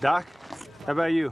Doc, how about you?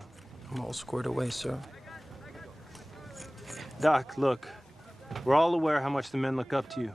I'm all squared away, sir. Doc, look, we're all aware how much the men look up to you.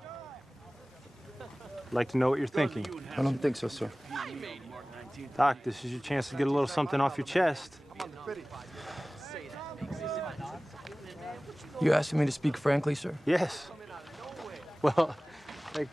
Like to know what you're thinking. I don't think so, sir. Doc, this is your chance to get a little something off your chest. You asking me to speak frankly, sir? Yes. Well, like,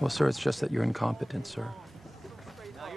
Well, sir, it's just that you're incompetent, sir.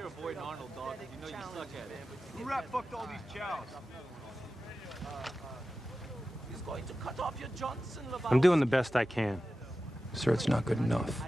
Now you're avoiding Arnold, dog. You know you suck at it. Who rat fucked all these chows? He's going to cut off your Johnson, I'm doing the best I can. Sir, it's not good enough.